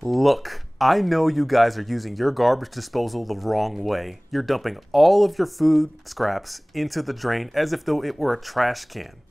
Look, I know you guys are using your garbage disposal the wrong way. You're dumping all of your food scraps into the drain as if though it were a trash can.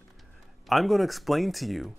I'm going to explain to you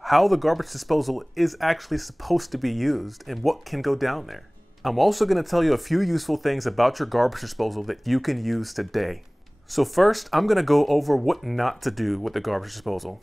how the garbage disposal is actually supposed to be used and what can go down there. I'm also going to tell you a few useful things about your garbage disposal that you can use today. So first, I'm going to go over what not to do with the garbage disposal.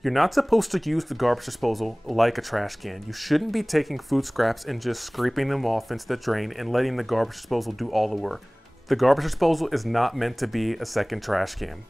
You're not supposed to use the garbage disposal like a trash can. You shouldn't be taking food scraps and just scraping them off into the drain and letting the garbage disposal do all the work. The garbage disposal is not meant to be a second trash can.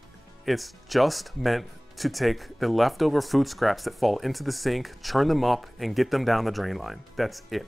It's just meant to take the leftover food scraps that fall into the sink, churn them up, and get them down the drain line. That's it.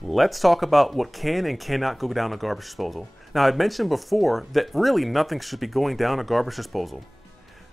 Let's talk about what can and cannot go down a garbage disposal. Now, I mentioned before that really nothing should be going down a garbage disposal.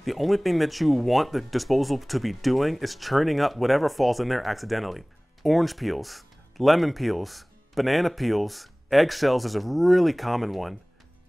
The only thing that you want the disposal to be doing is churning up whatever falls in there accidentally. Orange peels, lemon peels, banana peels, eggshells is a really common one,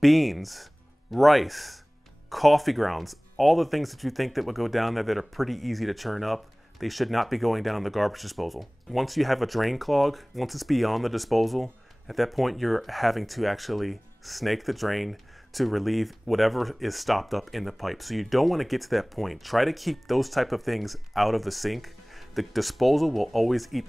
beans, rice, coffee grounds, all the things that you think that would go down there that are pretty easy to churn up, they should not be going down the garbage disposal. Once you have a drain clog, once it's beyond the disposal, at that point you're having to actually snake the drain, to relieve whatever is stopped up in the pipe. So you don't want to get to that point. Try to keep those type of things out of the sink. The disposal will always eat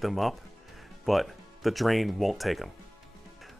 them up, but the drain won't take them.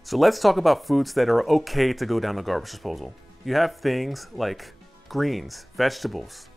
So let's talk about foods that are okay to go down the garbage disposal. You have things like greens, vegetables,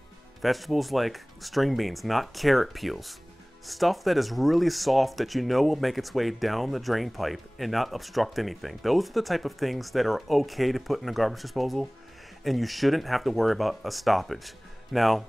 vegetables like string beans, not carrot peels. Stuff that is really soft that you know will make its way down the drain pipe and not obstruct anything. Those are the type of things that are okay to put in a garbage disposal and you shouldn't have to worry about a stoppage. Now,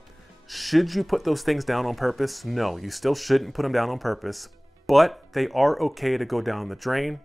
should you put those things down on purpose? No, you still shouldn't put them down on purpose, but they are okay to go down the drain.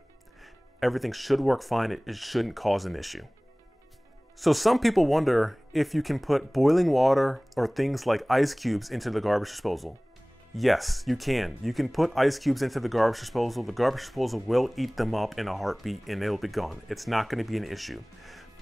Everything should work fine. It, shouldn't cause an issue. So some people wonder if you can put boiling water or things like ice cubes into the garbage disposal. Yes, you can. You can put ice cubes into the garbage disposal. The garbage disposal will eat them up in a heartbeat and they'll be gone. It's not going to be an issue.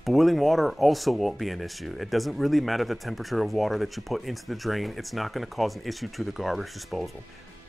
Boiling water also won't be an issue. It doesn't really matter the temperature of water that you put into the drain. It's not going to cause an issue to the garbage disposal.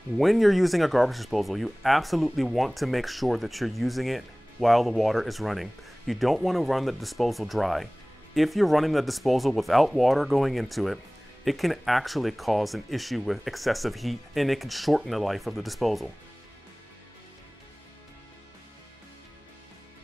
When you're using a garbage disposal, you absolutely want to make sure that you're using it while the water is running. You don't want to run the disposal dry. If you're running the disposal without water going into it, it can actually cause an issue with excessive heat and it can shorten the life of the disposal.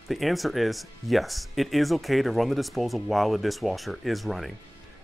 The answer is yes, it is okay to run the disposal while the dishwasher is running.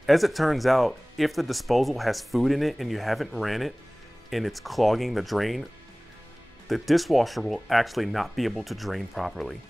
As it turns out, if the disposal has food in it and you haven't ran it and it's clogging the drain, the dishwasher will actually not be able to drain properly.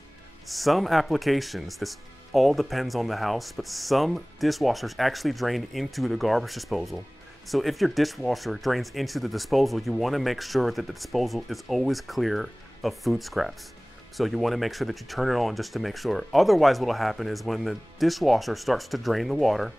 Some applications, this all depends on the house, but some dishwashers actually drain into the garbage disposal. So if your dishwasher drains into the disposal, you want to make sure that the disposal is always clear of food scraps. So you want to make sure that you turn it on just to make sure. Otherwise what will happen is when the dishwasher starts to drain the water,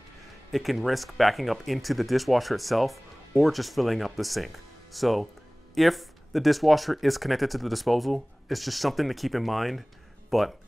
it can risk backing up into the dishwasher itself or just filling up the sink. So if the dishwasher is connected to the disposal, it's just something to keep in mind, but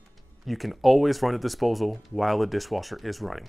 you can always run a disposal while the dishwasher is running.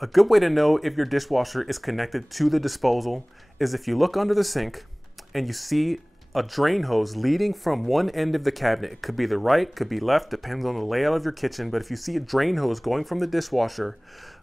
A good way to know if your dishwasher is connected to the disposal is if you look under the sink and you see a drain hose leading from one end of the cabinet. It could be the right, could be left, depends on the layout of your kitchen. But if you see a drain hose going from the dishwasher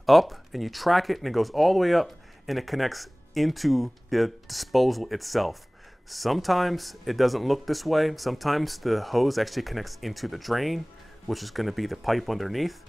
up and you track it and it goes all the way up and it connects into the disposal itself. Sometimes it doesn't look this way. Sometimes the hose actually connects into the drain which is going to be the pipe underneath.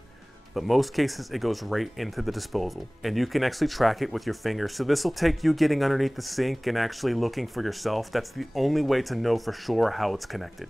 But most cases it goes right into the disposal and you can actually track it with your finger. So this will take you getting underneath the sink and actually looking for yourself. That's the only way to know for sure how it's connected.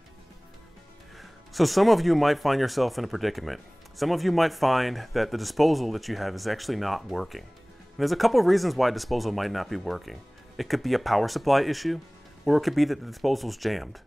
So some of you might find yourself in a predicament. Some of you might find that the disposal that you have is actually not working. And there's a couple of reasons why disposal might not be working. It could be a power supply issue, or it could be that the disposal is jammed.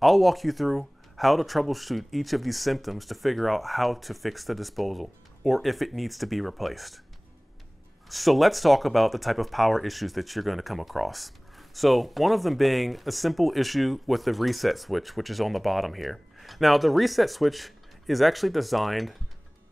I'll walk you through how to troubleshoot each of these symptoms to figure out how to fix the disposal or if it needs to be replaced. So let's talk about the type of power issues that you're going to come across. So one of them being a simple issue with the reset switch, which is on the bottom here. Now the reset switch is actually designed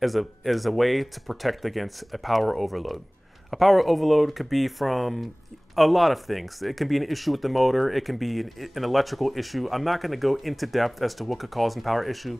as a, as a way to protect against a power overload. A power overload could be from a lot of things. It can be an issue with the motor, it can be an, an electrical issue. I'm not gonna go into depth as to what could cause a power issue,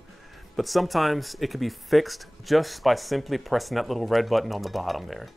but sometimes it can be fixed just by simply pressing that little red button on the bottom there.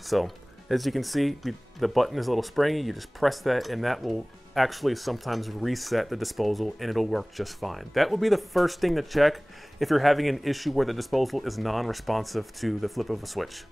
So as you can see, the button is a little springy, you just press that and that will actually sometimes reset the disposal and it'll work just fine. That will be the first thing to check if you're having an issue where the disposal is non-responsive to the flip of a switch.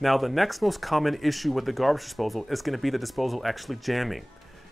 Now the next most common issue with the garbage disposal is going to be the disposal actually jamming.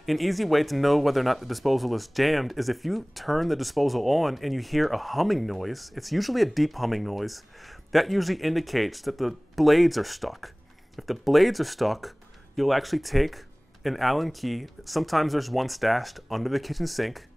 An easy way to know whether or not the disposal is jammed is if you turn the disposal on and you hear a humming noise, it's usually a deep humming noise, that usually indicates that the blades are stuck. If the blades are stuck, you'll actually take an Allen key, sometimes there's one stashed under the kitchen sink,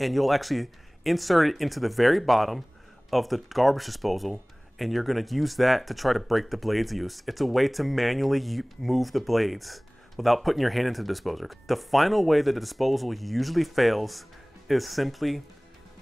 and you'll actually insert it into the very bottom of the garbage disposal and you're gonna use that to try to break the blades use. It's a way to manually move the blades without putting your hand into the disposer. The final way that the disposal usually fails is simply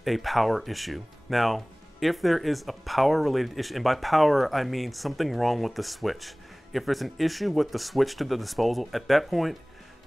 a power issue. Now, if there is a power related issue, and by power I mean something wrong with the switch. If there's an issue with the switch to the disposal, at that point,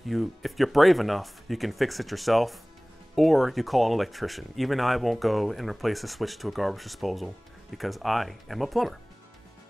you, if you're brave enough, you can fix it yourself or you call an electrician. Even I won't go and replace the switch to a garbage disposal because I am a plumber.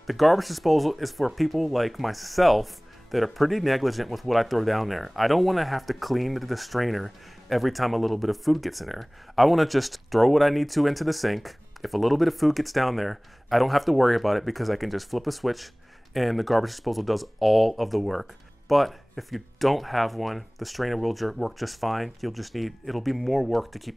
The garbage disposal is for people like myself that are pretty negligent with what I throw down there. I don't want to have to clean the strainer every time a little bit of food gets in there. I want to just throw what I need to into the sink. If a little bit of food gets down there, I don't have to worry about it because I can just flip a switch and the garbage disposal does all of the work. But if you don't have one, the strainer will work just fine. You'll just need, it'll be more work to keep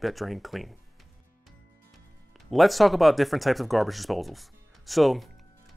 that drain clean. Let's talk about different types of garbage disposals. So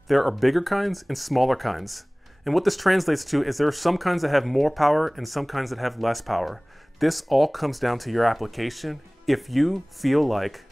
there are bigger kinds and smaller kinds. And what this translates to is there are some kinds that have more power and some kinds that have less power. This all comes down to your application. If you feel like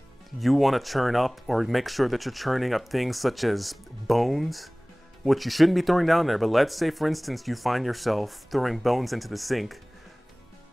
you want to churn up or make sure that you're churning up things such as bones, which you shouldn't be throwing down there, but let's say for instance you find yourself throwing bones into the sink,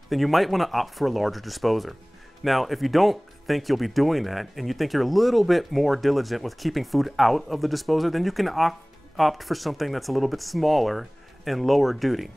then you might want to opt for a larger disposer. Now, if you don't think you'll be doing that and you think you're a little bit more diligent with keeping food out of the disposer, then you can opt, for something that's a little bit smaller and lower duty.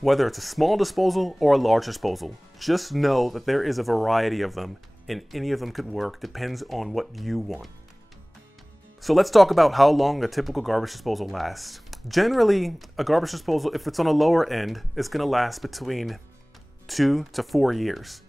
Whether it's a small disposal or a large disposal, just know that there is a variety of them and any of them could work, depends on what you want. So let's talk about how long a typical garbage disposal lasts. Generally, a garbage disposal, if it's on a lower end, is gonna last between two to four years.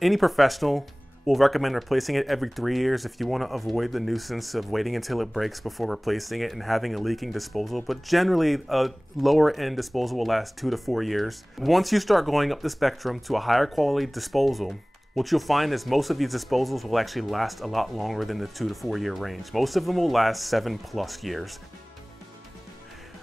Any professional will recommend replacing it every three years if you want to avoid the nuisance of waiting until it breaks before replacing it and having a leaking disposal. But generally, a lower end disposal will last two to four years. Once you start going up the spectrum to a higher quality disposal, what you'll find is most of these disposals will actually last a lot longer than the two to four year range. Most of them will last seven plus years.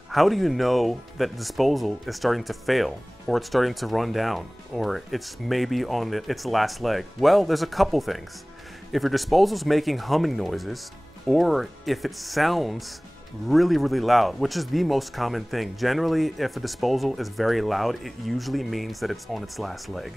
How do you know that disposal is starting to fail or it's starting to run down or it's maybe on the, its last leg? Well, there's a couple things. If your disposal is making humming noises or if it sounds really, really loud, which is the most common thing. Generally, if a disposal is very loud, it usually means that it's on its last leg.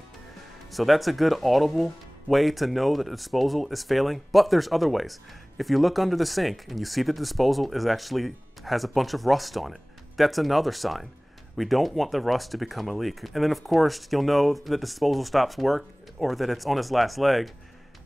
So that's a good audible way to know that the disposal is failing, but there's other ways. If you look under the sink and you see that the disposal is actually has a bunch of rust on it, that's another sign. We don't want the rust to become a leak. And then of course, you'll know that disposal stops work or that it's on its last leg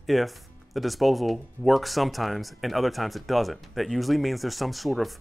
if the disposal works sometimes and other times it doesn't. That usually means there's some sort of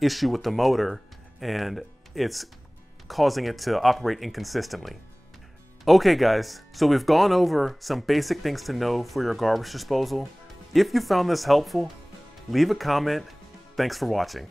issue with the motor and it's causing it to operate inconsistently. Okay guys, so we've gone over some basic things to know for your garbage disposal. If you found this helpful, leave a comment. Thanks for watching.